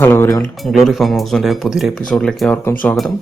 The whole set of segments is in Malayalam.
ഹലോ എവരിവൺ ഗ്ലോറി ഫാം ഹൗസിന്റെ പുതിയൊരു എപ്പിസോഡിലേക്ക് ആർക്കും സ്വാഗതം.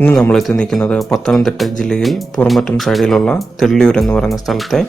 ഇന്ന് നമ്മൾ എത്തി നിൽക്കുന്നത് പത്തനംതിട്ട ജില്ലയിൽ പുറമറ്റം സൈഡിലുള്ള തെള്ളിയൂർ എന്ന് പറയുന്ന സ്ഥലത്തെ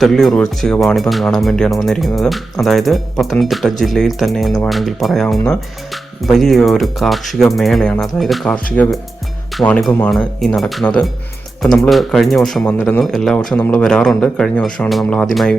തെള്ളിയൂർ വൃശ്ചിക വാണിഭം കാണാൻ വേണ്ടിയാണ് വന്നിരിക്കുന്നത്. അതായത് പത്തനംതിട്ട ജില്ലയിൽ തന്നെ എന്ന് വേണമെങ്കിൽ പറയാവുന്ന വലിയ ഒരു കാർഷിക മേളയാണ് അതായത് കാർഷിക വാണിഭമാണ് ഈ നടക്കുന്നത്. ഇപ്പം നമ്മൾ കഴിഞ്ഞ വർഷം വന്നിരുന്നു എല്ലാ വർഷവും നമ്മൾ വരാറുണ്ട്. കഴിഞ്ഞ വർഷമാണ് നമ്മൾ ആദ്യമായി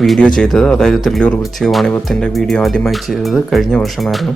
വീഡിയോ ചെയ്തത് അതായത് തൃല്ലൂർ വൃശ്ചിക വാണിഭത്തിന്റെ വീഡിയോ ആദ്യമായി ചെയ്തത് കഴിഞ്ഞ വർഷമായിരുന്നു.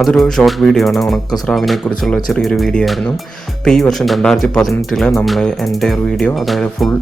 അതൊരു ഷോർട്ട് വീഡിയോ ആണ്. ഉണക്കസ്രാവിനെ കുറിച്ചുള്ള ചെറിയൊരു വീഡിയോ ആയിരുന്നു. അപ്പോൾ ഈ വർഷം രണ്ടായിരത്തി പതിനെട്ടിൽ നമ്മൾ എന്റെ വീഡിയോ അതായത് ഫുൾ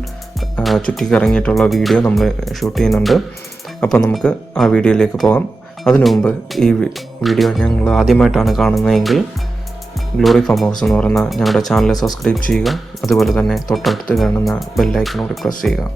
ചുറ്റിക്കറങ്ങിയിട്ടുള്ള വീഡിയോ നമ്മൾ ഷൂട്ട് ചെയ്യുന്നുണ്ട്. അപ്പോൾ നമുക്ക് ആ വീഡിയോയിലേക്ക് പോകാം. അതിനു മുമ്പ് ഈ വീഡിയോ ഞങ്ങൾ ആദ്യമായിട്ടാണ് കാണുന്നതെങ്കിൽ ഗ്ലോറി ഫാം ഹൗസ് എന്ന് പറയുന്ന ഞങ്ങളുടെ ചാനൽ സബ്സ്ക്രൈബ് ചെയ്യുക. അതുപോലെ തന്നെ തൊട്ടടുത്ത് കാണുന്ന ബെല്ലൈക്കനോട് പ്രസ് ചെയ്യുക.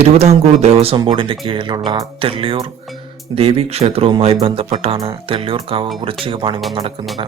തിരുവിതാംകൂർ ദേവസ്വം ബോർഡിന്റെ കീഴിലുള്ള തെള്ളിയൂർ ദേവീ ക്ഷേത്രവുമായി ബന്ധപ്പെട്ടാണ് തെള്ളിയൂർ കാവ് വൃശ്ചിക പാണിവം നടക്കുന്നത്.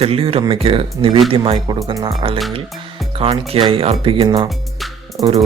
തെള്ളിയൂരമ്മയ്ക്ക് നിവേദ്യമായി കൊടുക്കുന്ന അല്ലെങ്കിൽ കാണിക്കയായി അർപ്പിക്കുന്ന ഒരു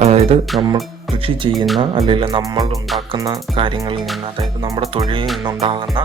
അതായത് നമ്മൾ കൃഷി ചെയ്യുന്ന അല്ലെങ്കിൽ നമ്മൾ ഉണ്ടാക്കുന്ന കാര്യങ്ങളിൽ നിന്ന് അതായത് നമ്മുടെ തൊഴിലിൽ നിന്നുണ്ടാകുന്ന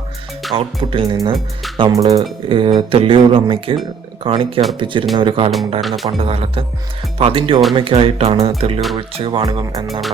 ഔട്ട്പുട്ടിൽ നിന്ന് നമ്മൾ തെള്ളിയൂർ അമ്മയ്ക്ക് കാണിക്ക അർപ്പിച്ചിരുന്ന ഒരു കാലമുണ്ടായിരുന്നു പണ്ട് കാലത്ത്. അപ്പോൾ അതിന്റെ ഓർമ്മയ്ക്കായിട്ടാണ് തെള്ളിയൂർ വെച്ച് വാണിഭം എന്നുള്ള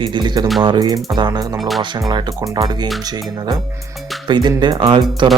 രീതിയിലേക്ക് അത് മാറുകയും അതാണ് നമ്മൾ വർഷങ്ങളായിട്ട് കൊണ്ടാടുകയും ചെയ്യുന്നത്. അപ്പോൾ ഇതിന്റെ ആൽത്തറ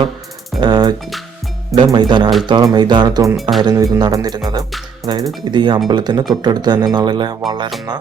മൈതാനം ആൽത്താറ മൈതാനത്ത് ആയിരുന്നു ഇത് നടന്നിരുന്നത്. അതായത് ഇത് ഈ അമ്പലത്തിന് തൊട്ടടുത്ത് തന്നെ നല്ല വളർന്ന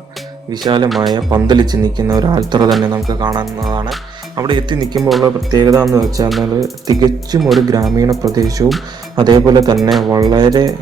വിശാലമായ പന്തലിച്ച് നിൽക്കുന്ന ഒരു ആൽത്തറ തന്നെ നമുക്ക് കാണാവുന്നതാണ്. അവിടെ എത്തി നിൽക്കുമ്പോൾ ഉള്ള പ്രത്യേകത എന്ന് വെച്ചാൽ തികച്ചും ഒരു ഗ്രാമീണ പ്രദേശവും അതേപോലെ തന്നെ വളരെ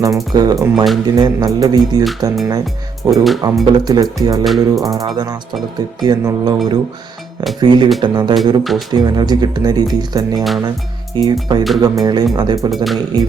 നമുക്ക് മൈൻഡിനെ നല്ല രീതിയിൽ തന്നെ ഒരു അമ്പലത്തിലെത്തി അല്ലെങ്കിൽ ഒരു ആരാധനാ സ്ഥലത്തെത്തി എന്നുള്ള ഒരു ഫീൽ കിട്ടുന്ന അതായത് ഒരു പോസിറ്റീവ് എനർജി കിട്ടുന്ന രീതിയിൽ തന്നെയാണ് ഈ പൈതൃക മേളയും അതേപോലെ തന്നെ ഈ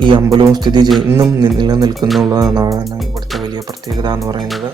ഈ അമ്പലവും സ്ഥിതി ചെയ്യുന്നും നിലനിൽക്കുന്നുള്ളതാണ് ഇവിടുത്തെ വലിയ പ്രത്യേകത എന്ന് പറയുന്നത്.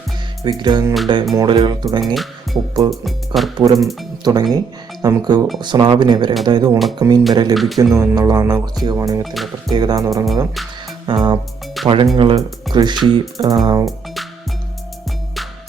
വിഗ്രഹങ്ങളുടെ മോഡലുകൾ തുടങ്ങി ഉപ്പ് കർപ്പൂരം തുടങ്ങി നമുക്ക് സ്രാവിനെ വരെ അതായത് ഉണക്കമീൻ വരെ ലഭിക്കുന്നു എന്നുള്ളതാണ് വൃശ്ചിക വാണിജ്യത്തിന്റെ പ്രത്യേകത എന്ന് പറയുന്നത്. പഴങ്ങൾ കൃഷി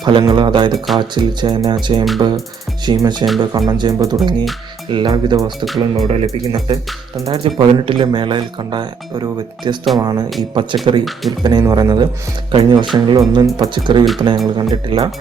ഫലങ്ങൾ അതായത് കാച്ചിൽ ചേന ചേമ്പ് ശീമച്ചേമ്പ് കണ്ണൻ ചേമ്പ് തുടങ്ങി എല്ലാവിധ വസ്തുക്കളും ഇവിടെ ലഭിക്കുന്നുണ്ട്. രണ്ടായിരത്തി പതിനെട്ടിലെ മേളയിൽ കണ്ട ഒരു വ്യത്യസ്തമാണ് ഈ പച്ചക്കറി വിൽപ്പന എന്ന് പറയുന്നത്. കഴിഞ്ഞ വർഷങ്ങളിൽ ഒന്നും പച്ചക്കറി വിൽപ്പന ഞങ്ങൾ കണ്ടിട്ടില്ല.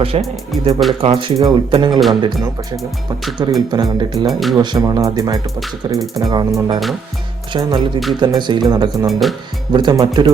പക്ഷേ ഇതേപോലെ കാർഷിക ഉൽപ്പന്നങ്ങൾ കണ്ടിരുന്നു. പക്ഷേ പച്ചക്കറി വിൽപ്പന കണ്ടിട്ടില്ല. ഈ വർഷമാണ് ആദ്യമായിട്ട് പച്ചക്കറി വിൽപ്പന കാണുന്നുണ്ടായിരുന്നു പക്ഷേ നല്ല രീതിയിൽ തന്നെ സെയിൽ നടക്കുന്നുണ്ട്. ഇവിടുത്തെ മറ്റൊരു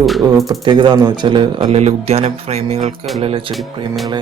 പ്രത്യേകത എന്ന് വെച്ചാൽ അല്ലെങ്കിൽ ഉദ്യാന പ്രേമികൾക്ക് അല്ലെങ്കിൽ ചെടി പ്രേമികളെ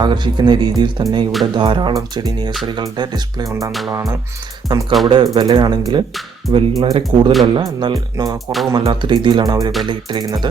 ആകർഷിക്കുന്ന രീതിയിൽ തന്നെ ഇവിടെ ധാരാളം ചെടി നേഴ്സറികളുടെ ഡിസ്പ്ലേ ഉണ്ടെന്നുള്ളതാണ്. നമുക്കവിടെ വിലയാണെങ്കിൽ വളരെ കൂടുതലല്ല എന്നാൽ കുറവുമല്ലാത്ത രീതിയിലാണ് അവർ വില ഇട്ടിരിക്കുന്നത്.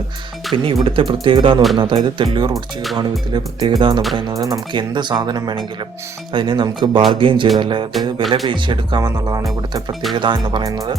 പിന്നെ ഇവിടുത്തെ പ്രത്യേകത എന്ന് പറയുന്നത് അതായത് തെല്ലൂർ വൃശ്ചിക വാണിഭത്തിലെ പ്രത്യേകത എന്ന് പറയുന്നത് നമുക്ക് എന്ത് സാധനം വേണമെങ്കിലും അതിനെ നമുക്ക് ബാർഗെയിൻ ചെയ്ത് അതായത് വില പേശിയെടുക്കാമെന്നുള്ളതാണ് ഇവിടുത്തെ പ്രത്യേകത എന്ന് പറയുന്നത്.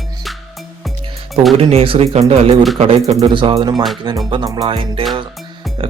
ഇപ്പോൾ ഒരു നേഴ്സറി കണ്ട് അല്ലെങ്കിൽ ഒരു കടയിൽ കണ്ട് ഒരു സാധനം വാങ്ങിക്കുന്നതിന് മുമ്പ് നമ്മൾ ആ എന്റെ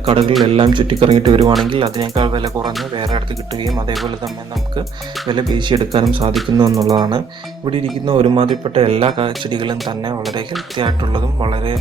കടകളിലെല്ലാം ചുറ്റിക്കറങ്ങിയിട്ട് വരുവാണെങ്കിൽ അതിനേക്കാൾ വില കുറഞ്ഞ് വേറെ അടുത്ത് കിട്ടുകയും അതേപോലെ തന്നെ നമുക്ക് വില വീശിയെടുക്കാനും സാധിക്കുന്നു എന്നുള്ളതാണ്. ഇവിടെ ഇരിക്കുന്ന ഒരുമാതിരിപ്പെട്ട എല്ലാ ചെടികളും തന്നെ വളരെ ഹെൽത്തി ആയിട്ടുള്ളതും വളരെ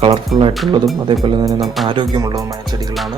കളർഫുൾ ആയിട്ടുള്ളതും അതേപോലെ തന്നെ ആരോഗ്യമുള്ളതുമായ ചെടികളാണ്.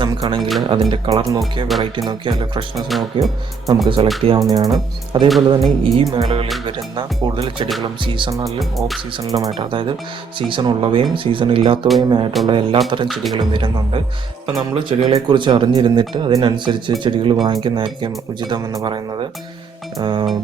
നമുക്കാണെങ്കിൽ അതിന്റെ കളർ നോക്കിയോ വെറൈറ്റി നോക്കിയോ അല്ലെങ്കിൽ ഫ്രഷ്നെസ് നോക്കിയോ നമുക്ക് സെലക്ട് ചെയ്യാവുന്നതാണ്. അതേപോലെ തന്നെ ഈ മേളകളിൽ വരുന്ന കൂടുതൽ ചെടികളും സീസണലിലും ഓഫ് സീസണിലുമായിട്ട് അതായത് സീസൺ ഉള്ളവയും സീസൺ ഇല്ലാത്തവയും ആയിട്ടുള്ള എല്ലാത്തരം ചെടികളും വരുന്നുണ്ട്. ഇപ്പം നമ്മൾ ചെടികളെക്കുറിച്ച് അറിഞ്ഞിരുന്നിട്ട് അതിനനുസരിച്ച് ചെടികൾ വാങ്ങിക്കുന്നതായിരിക്കും ഉചിതം എന്ന് പറയുന്നത്.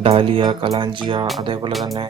ഡാലിയ കലാഞ്ചിയ അതേപോലെ തന്നെ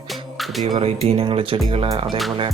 പുതിയ വെറൈറ്റി ഇനങ്ങൾ ചെടികൾ അതേപോലെ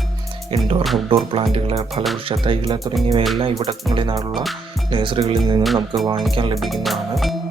ഇൻഡോർ ഔട്ട്ഡോർ പ്ലാന്റുകൾ ഫലവൃക്ഷ തൈകൾ തുടങ്ങിയവയെല്ലാം ഇവിടങ്ങളിൽ നിന്നുള്ള നഴ്സറികളിൽ നിന്ന് നമുക്ക് വാങ്ങിക്കാൻ ലഭിക്കുന്നതാണ്.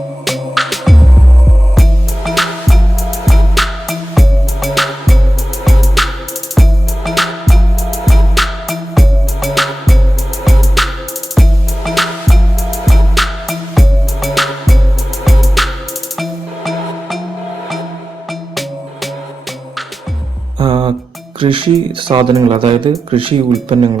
കൃഷി സാധനങ്ങൾ അതായത് കൃഷി ഉൽപ്പന്നങ്ങൾ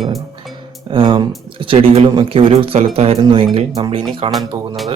ചെടികളും ഒക്കെ ഒരു സ്ഥലത്തായിരുന്നു എങ്കിൽ നമ്മൾ ഇനി കാണാൻ പോകുന്നത്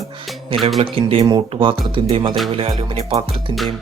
നിലവിളക്കിന്റെയും ഓട്ടുപാത്രത്തിന്റെയും അതേപോലെ അലൂമിനിയം പാത്രത്തിന്റെയും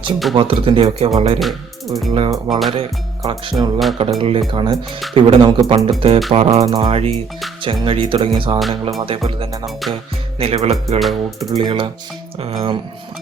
ചെമ്പ് പാത്രത്തിന്റെയും ഒക്കെ വളരെ ഉള്ള വളരെ കളക്ഷനുള്ള കടകളിലേക്കാണ്. ഇപ്പോൾ ഇവിടെ നമുക്ക് പണ്ടത്തെ പറ നാഴി ചെങ്ങഴി തുടങ്ങിയ സാധനങ്ങളും അതേപോലെ തന്നെ നമുക്ക് നിലവിളക്കുകൾ ഊട്ടുരുളികൾ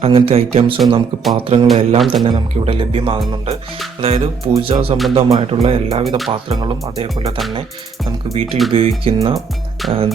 അങ്ങനത്തെ ഐറ്റംസ് നമുക്ക് പാത്രങ്ങളും എല്ലാം തന്നെ നമുക്കിവിടെ ലഭ്യമാകുന്നുണ്ട്. അതായത് പൂജാ സംബന്ധമായിട്ടുള്ള എല്ലാവിധ പാത്രങ്ങളും അതേപോലെ തന്നെ നമുക്ക് വീട്ടിൽ ഉപയോഗിക്കുന്ന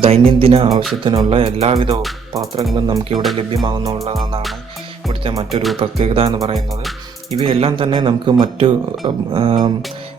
ദൈനംദിന ആവശ്യത്തിനുള്ള എല്ലാവിധ പാത്രങ്ങളും നമുക്കിവിടെ ലഭ്യമാകുന്നുള്ളതാണ് ഇവിടുത്തെ മറ്റൊരു പ്രത്യേകത എന്ന് പറയുന്നത്. ഇവയെല്ലാം തന്നെ നമുക്ക് മറ്റു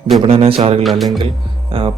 വിപണനശാലകൾ അല്ലെങ്കിൽ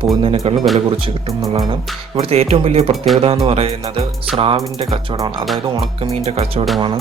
പോകുന്നതിനേക്കാളും വില കുറച്ച് കിട്ടും എന്നുള്ളതാണ്. ഇവിടുത്തെ ഏറ്റവും വലിയ പ്രത്യേകത എന്ന് പറയുന്നത് സ്രാവിന്റെ കച്ചവടമാണ്. അതായത് ഉണക്കമീന്റെ കച്ചവടമാണ്.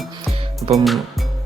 അപ്പം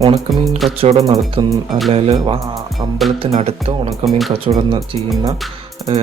ഉണക്കമീൻ കച്ചവടം നടത്തുന്ന അല്ലെങ്കിൽ അമ്പലത്തിനടുത്ത് ഉണക്കമീൻ കച്ചവടം ചെയ്യുന്ന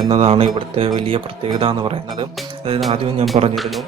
എന്നതാണ് ഇവിടുത്തെ വലിയ പ്രത്യേകത എന്ന് പറയുന്നത്. അതായത് ആദ്യം ഞാൻ പറഞ്ഞിരുന്നു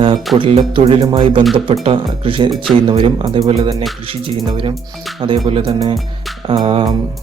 ആഹ് കൊല്ലത്തൊഴിലുമായി ബന്ധപ്പെട്ട കൃഷി ചെയ്യുന്നവരും അതേപോലെ തന്നെ കൃഷി ചെയ്യുന്നവരും അതേപോലെ തന്നെ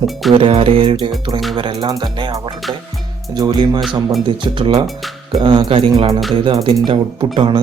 മുക്കുവര അരയര് തുടങ്ങിയവരെല്ലാം തന്നെ അവരുടെ ജോലിയുമായി സംബന്ധിച്ചിട്ടുള്ള കാര്യങ്ങളാണ്. അതായത് അതിന്റെ ഔട്ട്പുട്ടാണ്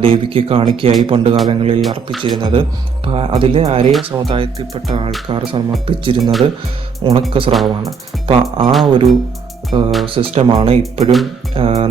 ദേവിക്ക് കാണിക്കയായി പണ്ട് കാലങ്ങളിൽ അർപ്പിച്ചിരുന്നത്. അപ്പോൾ അതിലെ അരയ സമുദായത്തിൽപ്പെട്ട ആൾക്കാർ സമർപ്പിച്ചിരുന്നത് ഉണക്ക സ്രാവാണ് അപ്പോൾ ആ ഒരു സിസ്റ്റമാണ് ഇപ്പോഴും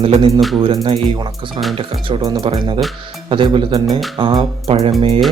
നിലനിന്ന് പോരുന്ന ഈ ഉണക്ക സാധനത്തിന്റെ കച്ചവടം എന്ന് പറയുന്നത്. അതേപോലെ തന്നെ ആ പഴമയെ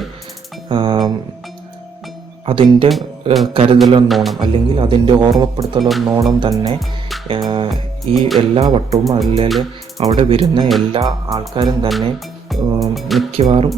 അതിന്റെ കരുതലെന്നോണം അല്ലെങ്കിൽ അതിന്റെ ഓർമ്മപ്പെടുത്തലെന്നോണം തന്നെ ഈ എല്ലാ വട്ടവും അല്ലെങ്കിൽ അവിടെ വരുന്ന എല്ലാ ആൾക്കാരും തന്നെ മിക്കവാറും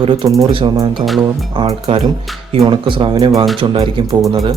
ഒരു തൊണ്ണൂറ് ശതമാനത്തോളം ആൾക്കാരും ഈ ഉണക്ക സ്രാവിനെ വാങ്ങിച്ചുകൊണ്ടായിരിക്കും പോകുന്നത്.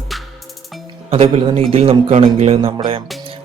അതേപോലെ തന്നെ ഇതിൽ നമുക്കാണെങ്കിൽ നമ്മുടെ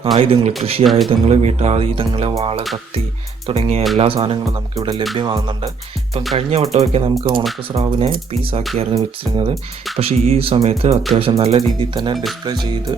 ആയുധങ്ങൾ കൃഷി ആയുധങ്ങൾ വീട്ടായുധങ്ങൾ വാൾ കത്തി തുടങ്ങിയ എല്ലാ സാധനങ്ങളും നമുക്കിവിടെ ലഭ്യമാകുന്നുണ്ട്. ഇപ്പം കഴിഞ്ഞ വട്ടമൊക്കെ നമുക്ക് ഉണക്കസ്രാവിനെ പീസാക്കിയായിരുന്നു വെച്ചിരുന്നത്. പക്ഷേ ഈ സമയത്ത് അത്യാവശ്യം നല്ല രീതിയിൽ തന്നെ ഡിസ്പ്ലേ ചെയ്ത്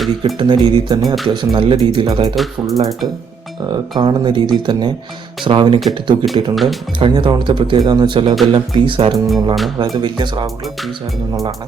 ഇത് കിട്ടുന്ന രീതിയിൽ തന്നെ അത്യാവശ്യം നല്ല രീതിയിൽ അതായത് ഫുള്ളായിട്ട് കാണുന്ന രീതിയിൽ തന്നെ സ്രാവിനെ കെട്ടിത്തൂക്കിയിട്ടിട്ടുണ്ട്. കഴിഞ്ഞ തവണത്തെ പ്രത്യേകത എന്ന് വെച്ചാൽ അതെല്ലാം പീസായിരുന്നു എന്നുള്ളതാണ്. അതായത് വലിയ സ്രാവുകൾ പീസായിരുന്നു എന്നുള്ളതാണ്.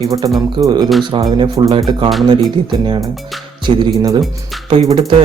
ഇവിടെ നമുക്ക് ഒരു സ്രാവിനെ ഫുള്ളായിട്ട് കാണുന്ന രീതിയിൽ തന്നെയാണ് ചെയ്തിരിക്കുന്നത്. അപ്പോൾ ഇവിടുത്തെ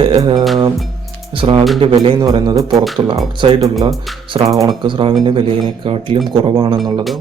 സ്രാവിന്റെ വില എന്ന് പറയുന്നത് പുറത്തുള്ള ഔട്ട്സൈഡുള്ള സ്രാവ് ഉണക്ക സ്രാവിന്റെ വിലയിനെക്കാട്ടിലും കുറവാണെന്നുള്ളത്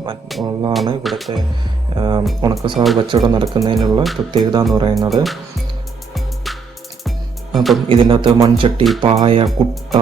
ഉള്ളതാണ് ഇവിടുത്തെ ഉണക്ക സ്രാവ് കച്ചവടം നടക്കുന്നതിനുള്ള പ്രത്യേകത എന്ന് പറയുന്നത്. അപ്പം ഇതിന്റെ അകത്ത് മൺചട്ടി പായ കുട്ട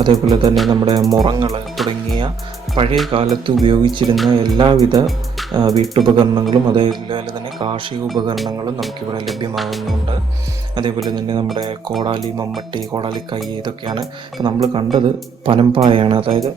അതേപോലെ തന്നെ നമ്മുടെ മുറങ്ങൾ തുടങ്ങിയ പഴയ കാലത്ത് ഉപയോഗിച്ചിരുന്ന എല്ലാവിധ വീട്ടുപകരണങ്ങളും അതേപോലെ തന്നെ കാർഷിക ഉപകരണങ്ങളും നമുക്കിവിടെ ലഭ്യമാകുന്നുണ്ട്. അതേപോലെ തന്നെ നമ്മുടെ കോടാലി മമ്മട്ടി കോടാലി കൈ ഇതൊക്കെയാണ്. ഇപ്പം നമ്മൾ കണ്ടത് പനമ്പായാണ് അതായത്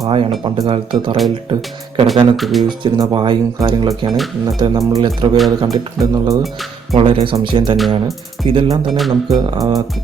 പായാണ് പണ്ട് കാലത്ത് തറയിലിട്ട് കിടക്കാനൊക്കെ ഉപയോഗിച്ചിരുന്ന പായും കാര്യങ്ങളൊക്കെയാണ്. ഇന്നത്തെ നമ്മളിൽ എത്ര പേര് അത് കണ്ടിട്ടുണ്ടെന്നുള്ളത് വളരെ സംശയം തന്നെയാണ്. ഇതെല്ലാം തന്നെ നമുക്ക്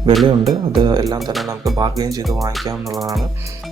വിലയുണ്ട്. അത് എല്ലാം തന്നെ നമുക്ക് ബാർഗെയിൻ ചെയ്ത് വാങ്ങിക്കാം എന്നുള്ളതാണ്.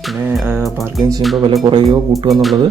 പിന്നെ ബാർഗെയിൻ ചെയ്യുമ്പോൾ വില കുറയുകയോ കൂട്ടുക എന്നുള്ളത്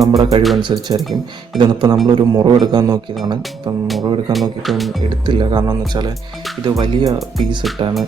നമ്മുടെ കഴിവനുസരിച്ചായിരിക്കും. ഇതൊന്നിപ്പോൾ നമ്മളൊരു മുറവെടുക്കാൻ നോക്കിയതാണ്. ഇപ്പം മുറവെടുക്കാൻ നോക്കിയിട്ടും എടുത്തില്ല. കാരണം എന്ന് വെച്ചാൽ ഇത് വലിയ പീസ് ഇട്ടാണ്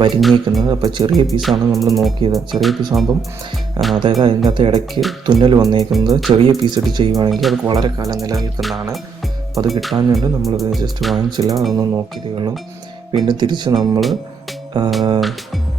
വരിഞ്ഞേക്കുന്നത്. അപ്പോൾ ചെറിയ പീസാണ് നമ്മൾ നോക്കിയത്. ചെറിയ പീസാകുമ്പം അതായത് അതായത് അകത്ത് ഇടയ്ക്ക് തുന്നൽ വന്നേക്കുന്നത് ചെറിയ പീസ് ഇട്ട് ചെയ്യുവാണെങ്കിൽ അത് വളരെ കാലം നിലനിൽക്കുന്നതാണ്. അപ്പോൾ അത് നമ്മൾ നമ്മളത് ജസ്റ്റ് വാങ്ങിച്ചില്ല അതൊന്ന് നോക്കിയതേ ഉള്ളൂ വീണ്ടും തിരിച്ച് നമ്മൾ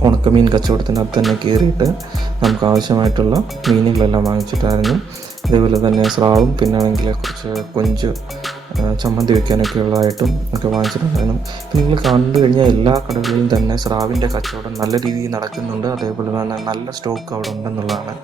ഉണക്കമീൻ കച്ചവടത്തിനകത്ത് തന്നെ കയറിയിട്ട് നമുക്ക് ആവശ്യമായിട്ടുള്ള മീനുകളെല്ലാം വാങ്ങിച്ചിട്ടായിരുന്നു. അതേപോലെ തന്നെ സ്രാവും പിന്നാണെങ്കിൽ കുറച്ച് കൊഞ്ച് ചമ്മന്തി വെക്കാനൊക്കെ ഉള്ളതായിട്ടും ഒക്കെ വാങ്ങിച്ചിട്ടുണ്ടായിരുന്നു. നിങ്ങൾ കണ്ടു കഴിഞ്ഞാൽ എല്ലാ കടകളിലും തന്നെ സ്രാവിന്റെ കച്ചവടം നല്ല രീതിയിൽ നടക്കുന്നുണ്ട്. അതേപോലെ തന്നെ നല്ല സ്റ്റോക്ക് അവിടെ ഉണ്ടെന്നുള്ളതാണ്.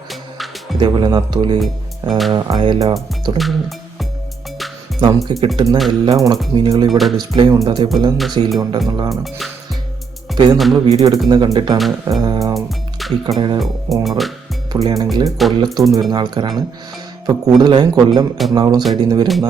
ഇതേപോലെ നത്തോലി അയല തുടങ്ങി നമുക്ക് കിട്ടുന്ന എല്ലാ ഉണക്കമീനുകളും ഇവിടെ ഡിസ്പ്ലേ ഉണ്ട് അതേപോലെ സെയിലും ഉണ്ട് എന്നുള്ളതാണ്. അപ്പോൾ ഇത് നമ്മൾ വീഡിയോ എടുക്കുന്നത് കണ്ടിട്ടാണ് ഈ കടയുടെ ഓണർ പുള്ളിയാണെങ്കിൽ കൊല്ലത്തുനിന്ന് വരുന്ന ആൾക്കാരാണ്. ഇപ്പോൾ കൂടുതലായും കൊല്ലം എറണാകുളം സൈഡിൽ നിന്ന് വരുന്ന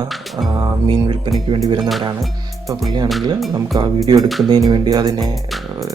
മീൻ വിൽപ്പനയ്ക്ക് വേണ്ടി വരുന്നവരാണ്. ഇപ്പോൾ പുള്ളിയാണെങ്കിൽ നമുക്ക് ആ വീഡിയോ എടുക്കുന്നതിന് വേണ്ടി അതിനെ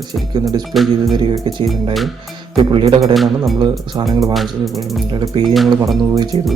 ശരിക്കും ഡിസ്പ്ലേ ചെയ്ത് തരികയൊക്കെ ചെയ്തിട്ടുണ്ടായി. ഇപ്പോൾ പുള്ളിയുടെ കടയിൽ നിന്നാണ് നമ്മൾ സാധനങ്ങൾ വാങ്ങിച്ചത്. പുള്ളിയുടെ പേര് ഞങ്ങൾ മറന്നുപോയി ചെയ്തു.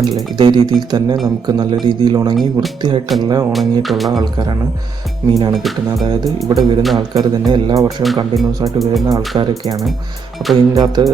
കണ്ടില്ലേ? ഇതേ രീതിയിൽ തന്നെ നമുക്ക് നല്ല രീതിയിൽ ഉണങ്ങി വൃത്തിയായിട്ടല്ല ഉണങ്ങിയിട്ടുള്ള ആൾക്കാരാണ് മീനാണ് കിട്ടുന്നത്. അതായത് ഇവിടെ വരുന്ന ആൾക്കാർ തന്നെ എല്ലാ വർഷവും കണ്ടിന്യൂസ് ആയിട്ട് വരുന്ന ആൾക്കാരൊക്കെയാണ്. അപ്പോൾ ഇതിന്റെ അകത്ത്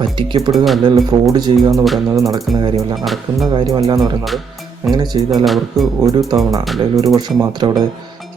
പറ്റിക്കപ്പെടുക അല്ലെങ്കിൽ ഫ്രോഡ് ചെയ്യുക എന്ന് പറയുന്നത് നടക്കുന്ന കാര്യമല്ല. നടക്കുന്ന കാര്യമല്ല എന്ന് പറയുന്നത് അങ്ങനെ ചെയ്താൽ അവർക്ക് ഒരു തവണ അല്ലെങ്കിൽ ഒരു വർഷം മാത്രം അവിടെ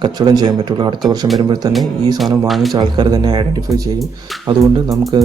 കച്ചവടം ചെയ്യാൻ പറ്റുള്ളൂ. അടുത്ത വർഷം വരുമ്പോൾ തന്നെ ഈ സാധനം വാങ്ങിച്ച ആൾക്കാർ തന്നെ ഐഡന്റിഫൈ ചെയ്യും. അതുകൊണ്ട് നമുക്ക്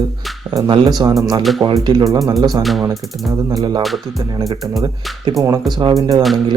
നല്ല സാധനം നല്ല ക്വാളിറ്റിയിലുള്ള നല്ല സാധനമാണ് കിട്ടുന്നത്. അത് നല്ല ലാഭത്തിൽ തന്നെയാണ് കിട്ടുന്നത്. ഇപ്പോൾ ഉണക്കസ്രാവിന്റെതാണെങ്കിൽ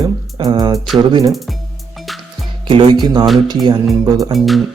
ചെറുതിന് കിലോയ്ക്ക് നാനൂറ്റി അൻപത്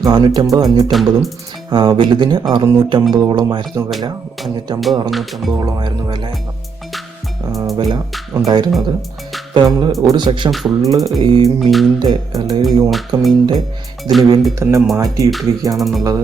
നാനൂറ്റമ്പത് അഞ്ഞൂറ്റമ്പതും വലുതിന് അറുന്നൂറ്റമ്പതോളം ആയിരുന്നു വില. അഞ്ഞൂറ്റമ്പത് അറുന്നൂറ്റമ്പതോളം ആയിരുന്നു വില എന്ന വില ഉണ്ടായിരുന്നത്. ഇപ്പോൾ നമ്മൾ ഒരു സെക്ഷൻ ഫുള്ള് ഈ മീനിന്റെ അല്ലെങ്കിൽ ഈ ഉണക്കമീനിന്റെ ഇതിന് വേണ്ടി തന്നെ മാറ്റിയിട്ടിരിക്കുകയാണെന്നുള്ളത്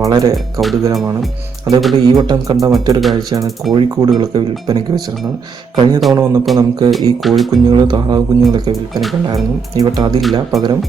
വളരെ കൗതുകരമാണ്. അതേപോലെ ഈ വട്ടം കണ്ട മറ്റൊരു കാഴ്ചയാണ് കോഴിക്കൂടുകളൊക്കെ വിൽപ്പനയ്ക്ക് വെച്ചിരുന്നത്. കഴിഞ്ഞ തവണ വന്നപ്പോൾ നമുക്ക് ഈ കോഴിക്കുഞ്ഞുങ്ങൾ താറാവ് കുഞ്ഞുങ്ങളൊക്കെ വിൽപ്പനയ്ക്കുണ്ടായിരുന്നു. ഈ വട്ടം അതില്ല. പകരം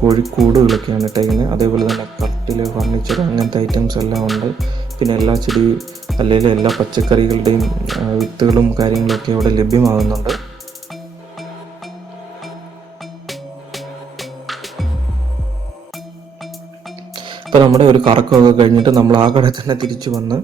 കോഴിക്കൂടുകളൊക്കെയാണ് ഇട്ടേക്കുന്നത്. അതേപോലെ തന്നെ കട്ടിൽ ഫർണിച്ചർ അങ്ങനത്തെ ഐറ്റംസ് എല്ലാം ഉണ്ട്. പിന്നെ എല്ലാ ചെടി അല്ലെങ്കിൽ എല്ലാ പച്ചക്കറികളുടെയും വിത്തുകളും കാര്യങ്ങളൊക്കെ അവിടെ ലഭ്യമാകുന്നുണ്ട്. അപ്പോൾ നമ്മുടെ ഒരു കറക്കമൊക്കെ കഴിഞ്ഞിട്ട് നമ്മൾ ആ കടയിൽ തന്നെ തിരിച്ചു വന്ന്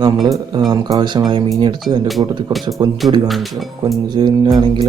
നമ്മൾ നമുക്ക് ആവശ്യമായ മീനെടുത്ത് അതിന്റെ കൂട്ടത്തിൽ കുറച്ച് കൊഞ്ചുപൊടി വാങ്ങിച്ചു. കൊഞ്ചിനാണെങ്കിൽ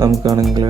നമുക്കാണെങ്കിൽ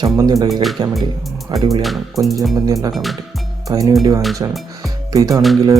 ചമ്മന്തി ഉണ്ടാക്കി കഴിക്കാൻ വേണ്ടി അടിപൊളിയാണ്. കൊഞ്ച് ചമ്മന്തി ഉണ്ടാക്കാൻ വേണ്ടി. അപ്പം അതിന് വേണ്ടി വാങ്ങിച്ചാണ് അപ്പോൾ ഇതാണെങ്കിൽ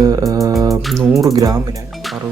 നൂറ് ഗ്രാമിന്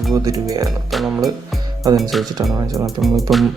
അറുപത് രൂപയായിരുന്നു അപ്പം നമ്മൾ അതനുസരിച്ചിട്ടാണ് വാങ്ങിച്ചത്. അപ്പം നമ്മളിപ്പം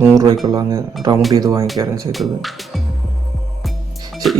നൂറ് രൂപയ്ക്കുള്ള അങ്ങ് റൗണ്ട് ചെയ്ത് വാങ്ങിക്കുകയായിരുന്നു ചെയ്തത്.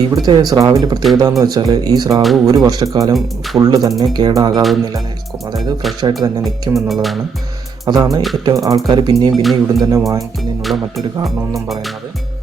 ഇവിടുത്തെ സ്രാവിന്റെ പ്രത്യേകത എന്ന് വെച്ചാൽ ഈ സ്രാവ് ഒരു വർഷക്കാലം ഫുള്ള് തന്നെ കേടാകാതെ നിലനിൽക്കും. അതായത് ഫ്രഷായിട്ട് തന്നെ നിൽക്കും എന്നുള്ളതാണ്. അതാണ് ഏറ്റവും ആൾക്കാർ പിന്നെയും പിന്നെയും ഇവിടുന്ന് തന്നെ വാങ്ങിക്കുന്നതിനുള്ള മറ്റൊരു കാരണമെന്നും പറയുന്നത്.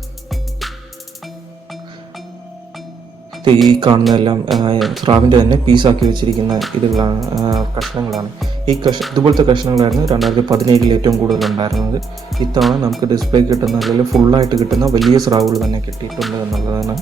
ഈ കാണുന്നതെല്ലാം സ്രാവിന്റെ തന്നെ പീസാക്കി വെച്ചിരിക്കുന്ന ഇതുകളാണ് കഷ്ണങ്ങളാണ്. ഈ കഷ ഇതുപോലത്തെ കഷ്ണങ്ങളായിരുന്നു രണ്ടായിരത്തി പതിനേഴിൽ ഏറ്റവും കൂടുതൽ ഉണ്ടായിരുന്നത്. ഇത്തവണ നമുക്ക് ഡിസ്പ്ലേ കിട്ടുന്ന അല്ലെങ്കിൽ ഫുള്ളായിട്ട് കിട്ടുന്ന വലിയ സ്രാവുകൾ തന്നെ കിട്ടിയിട്ടുണ്ട് എന്നുള്ളതാണ്.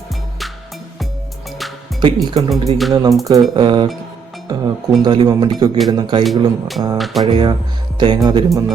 ഇപ്പം ഈ കണ്ടുകൊണ്ടിരിക്കുന്ന നമുക്ക് കൂന്താലി മമ്മടിക്കൊക്കെ ഇടുന്ന കൈകളും പഴയ തേങ്ങ തിരുമെന്ന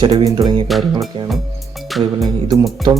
ചിരവിയും തുടങ്ങിയ കാര്യങ്ങളൊക്കെയാണ്. അതേപോലെ ഇത് മൊത്തം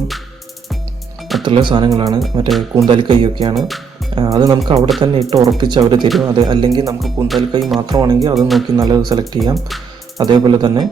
മറ്റുള്ള സാധനങ്ങളാണ്. മറ്റേ കൂന്താലിക്കൈയൊക്കെയാണ് അത് നമുക്ക് അവിടെ തന്നെ ഇട്ട് ഉറപ്പിച്ച് അവർ തരും. അത് അല്ലെങ്കിൽ നമുക്ക് കൂന്താലിക്കൈ മാത്രമാണെങ്കിൽ അത് നോക്കി നല്ലത് സെലക്ട് ചെയ്യാം. അതേപോലെ തന്നെ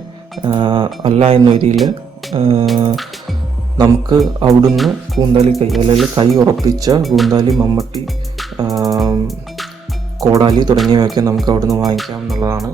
അല്ല എന്ന രീതിയിൽ നമുക്ക് അവിടുന്ന് കൂന്താലി കൈ അല്ലെങ്കിൽ കൈ ഉറപ്പിച്ച കൂന്താലി മമ്മട്ടി കോടാലി തുടങ്ങിയവയൊക്കെ നമുക്ക് അവിടുന്ന് വാങ്ങിക്കാം എന്നുള്ളതാണ്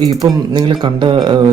ഇപ്പം നിങ്ങൾ കണ്ട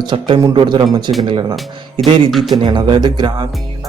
ചട്ടയും മുണ്ടും എടുത്തൊരു അമ്മച്ചിയൊക്കെ ഉണ്ടല്ലോ ഇതേ രീതിയിൽ തന്നെയാണ്. അതായത് ഗ്രാമീണ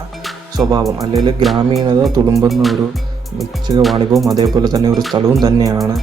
സ്വഭാവം അല്ലെങ്കിൽ ഗ്രാമീണത തുളുമ്പുന്ന ഒരു മിച്ചക വാണിഭവും അതേപോലെ തന്നെ ഒരു സ്ഥലവും തന്നെയാണ്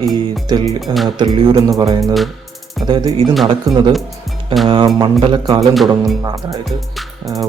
ഈ തെള്ളി തെള്ളിയൂർ എന്ന് പറയുന്നത്. അതായത് ഇത് നടക്കുന്നത് മണ്ഡലക്കാലം തുടങ്ങുന്ന അതായത്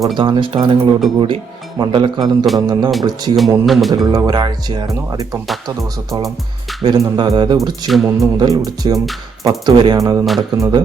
വ്രതാനുഷ്ഠാനങ്ങളോടുകൂടി മണ്ഡലക്കാലം തുടങ്ങുന്ന വൃശ്ചികം ഒന്ന് മുതലുള്ള ഒരാഴ്ചയായിരുന്നു. അതിപ്പം പത്ത് ദിവസത്തോളം വരുന്നുണ്ട്. അതായത് വൃശ്ചികം ഒന്ന് മുതൽ വൃശ്ചികം പത്ത് വരെയാണ് അത് നടക്കുന്നത്.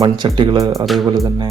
മൺചട്ടികൾ അതേപോലെ തന്നെ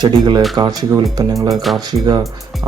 ചെടികൾ കാർഷിക ഉൽപ്പന്നങ്ങൾ കാർഷിക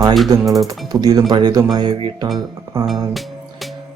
ആയുധങ്ങൾ പുതിയതും പഴയതുമായ വീട്ട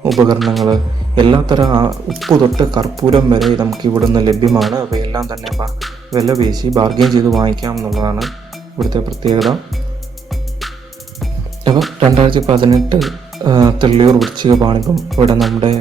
ഉപകരണങ്ങൾ എല്ലാത്തരം ഉപ്പ് തൊട്ട് കർപ്പൂരം വരെ നമുക്ക് ഇവിടുന്ന് ലഭ്യമാണ്. അവയെല്ലാം തന്നെ വില പേശി ബാർഗെയിൻ ചെയ്ത് വാങ്ങിക്കാം എന്നുള്ളതാണ് ഇവിടുത്തെ പ്രത്യേകത. അപ്പോൾ രണ്ടായിരത്തി പതിനെട്ട് തെള്ളിയൂർ വൃശ്ചിക പാണിപ്പം ഇവിടെ നമ്മുടെ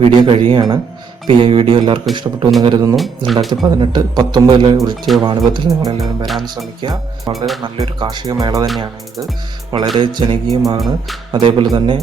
വീഡിയോ കഴിയുകയാണ്. അപ്പോൾ ഈ വീഡിയോ എല്ലാവർക്കും ഇഷ്ടപ്പെട്ടു എന്ന് കരുതുന്നു. രണ്ടായിരത്തി പതിനെട്ട് പത്തൊമ്പതിലെ വൃശ്ചിക പാണിപത്തിൽ നിങ്ങളെല്ലാവരും വരാൻ ശ്രമിക്കുക. വളരെ നല്ലൊരു കാർഷിക മേള തന്നെയാണ് ഇത്. വളരെ ജനകീയമാണ്. അതേപോലെ തന്നെ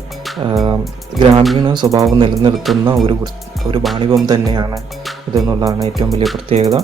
ഗ്രാമീണ സ്വഭാവം നിലനിർത്തുന്ന ഒരു ഒരു പാണിപം തന്നെയാണ് ഇതെന്നുള്ളതാണ് ഏറ്റവും വലിയ പ്രത്യേകത.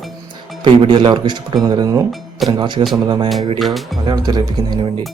അപ്പോൾ ഈ വീഡിയോ എല്ലാവർക്കും ഇഷ്ടപ്പെട്ടു എന്ന് കരുതുന്നു. ഇത്തരം കാർഷിക സംബന്ധമായ വീഡിയോ മലയാളത്തിൽ ലഭിക്കുന്നതിന് വേണ്ടി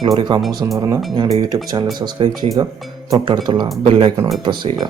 ഗ്ലോറി ഫാം ഹൗസ് എന്ന് പറഞ്ഞ ഞങ്ങളുടെ യൂട്യൂബ് ചാനൽ സബ്സ്ക്രൈബ് ചെയ്യുക. തൊട്ടടുത്തുള്ള ബെല്ലൈക്കണോട് പ്രസ് ചെയ്യുക.